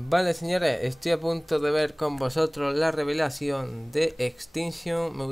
Vale, señores, estoy a punto de ver con vosotros la revelación de Extinction. Me,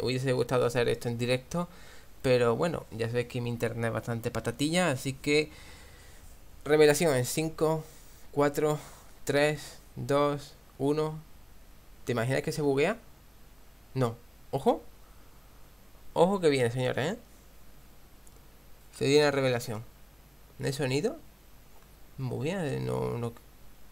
hubiese, gustado hacer esto en directo, pero bueno, ya sabéis que mi internet es bastante patatilla, así que revelación en 5, 4, 3, 2, 1. ¿Te imaginas que se buguea? No. Ojo. Ojo que viene, señores, ¿eh? Se viene la revelación. ¿No hay sonido? Muy bien, no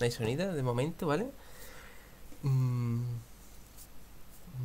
no hay sonido de momento, ¿vale? Mm,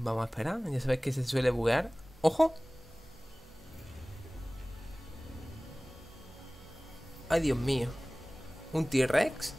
vamos a esperar. Ya sabéis que se suele buguear. ¡Ojo! ¡Ay, Dios mío! ¿Un T-Rex?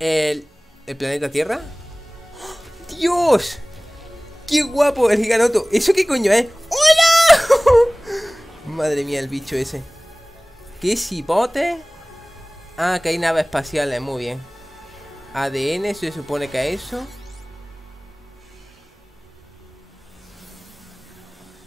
¿El, ¿El planeta Tierra? ¡Dios! ¡Qué guapo el giganoto! ¿Eso qué coño es? ¡Hola! Madre mía, el bicho ese. ¡Qué cipote! Ah, que hay naves espaciales, muy bien. ADN se supone que a eso.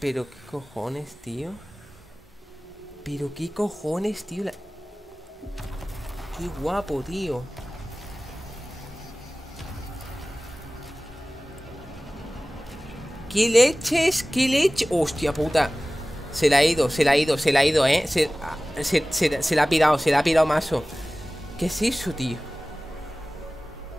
Pero qué cojones, tío. Pero qué cojones, tío. Qué guapo, tío. ¿Qué leches? ¿Qué leche? Hostia puta. Se la ha ido, se la ha ido, se la ha ido, ¿eh? Se, se, se, se la ha pirado, se la ha pirado mazo. ¿Qué es eso, tío?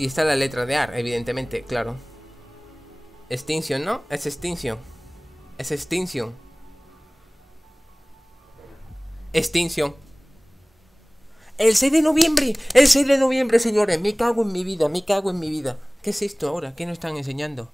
Y está la letra de AR, evidentemente, claro. Extinction, ¿no? Es Extinction. Es Extinction. Extinction. El 6 de noviembre. El 6 de noviembre, señores. Me cago en mi vida, me cago en mi vida. ¿Qué es esto ahora? ¿Qué nos están enseñando?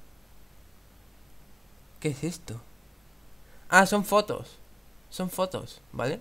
¿Qué es esto? Ah, son fotos. Son fotos, ¿vale?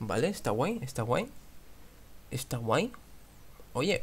Vale, está guay, está guay. Está guay. Oye,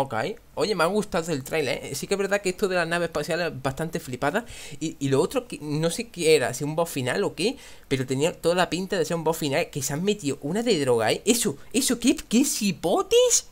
Ok, oye, me ha gustado el trailer, ¿eh? Sí que es verdad que esto de las naves espaciales es bastante flipada. Y, lo otro, que no sé qué era, si un boss final o qué, pero tenía toda la pinta de ser un boss final. Que se han metido una de droga, ¿eh? Eso, eso, ¿qué, qué cipotes?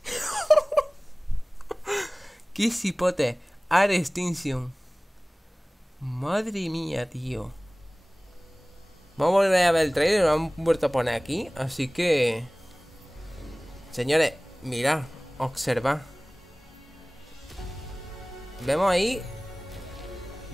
¿Qué cipotes? Air Extinction. Madre mía, tío. Vamos a volver a ver el trailer, lo han vuelto a poner aquí. Así que... Señores, mirad, observad. Vemos ahí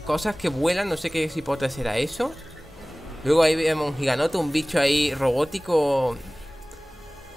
cosas que vuelan, no sé qué cipote será eso. Luego ahí vemos un giganote, un bicho ahí robótico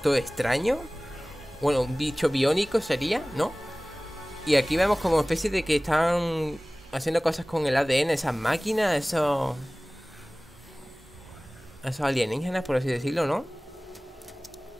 todo extraño. Bueno, un bicho biónico sería, ¿no? Y aquí vemos como especie de que están haciendo cosas con el ADN, esas máquinas, esos... Esos alienígenas, por así decirlo, ¿no?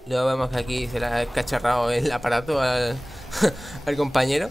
Luego vemos que aquí se le ha cacharrado el aparato al compañero.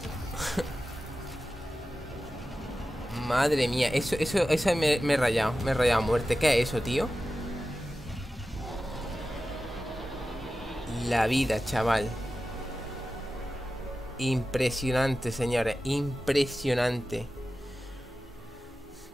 Madre mía, eso, eso, eso me, me he rayado, me he rayado a muerte. ¿Qué es eso, tío? La vida, chaval. Impresionante, señores, impresionante.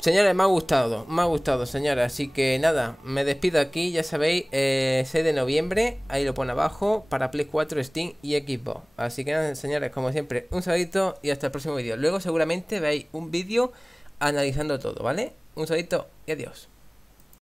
Señores, me ha gustado, me ha gustado, señores. Así que nada, me despido aquí, ya sabéis, eh, 6 de noviembre, ahí lo pone abajo, para Play 4, Steam y Xbox. Así que nada, señores, como siempre, un saludito y hasta el próximo vídeo. Luego seguramente veis un vídeo analizando todo, ¿vale? Un saludito y adiós.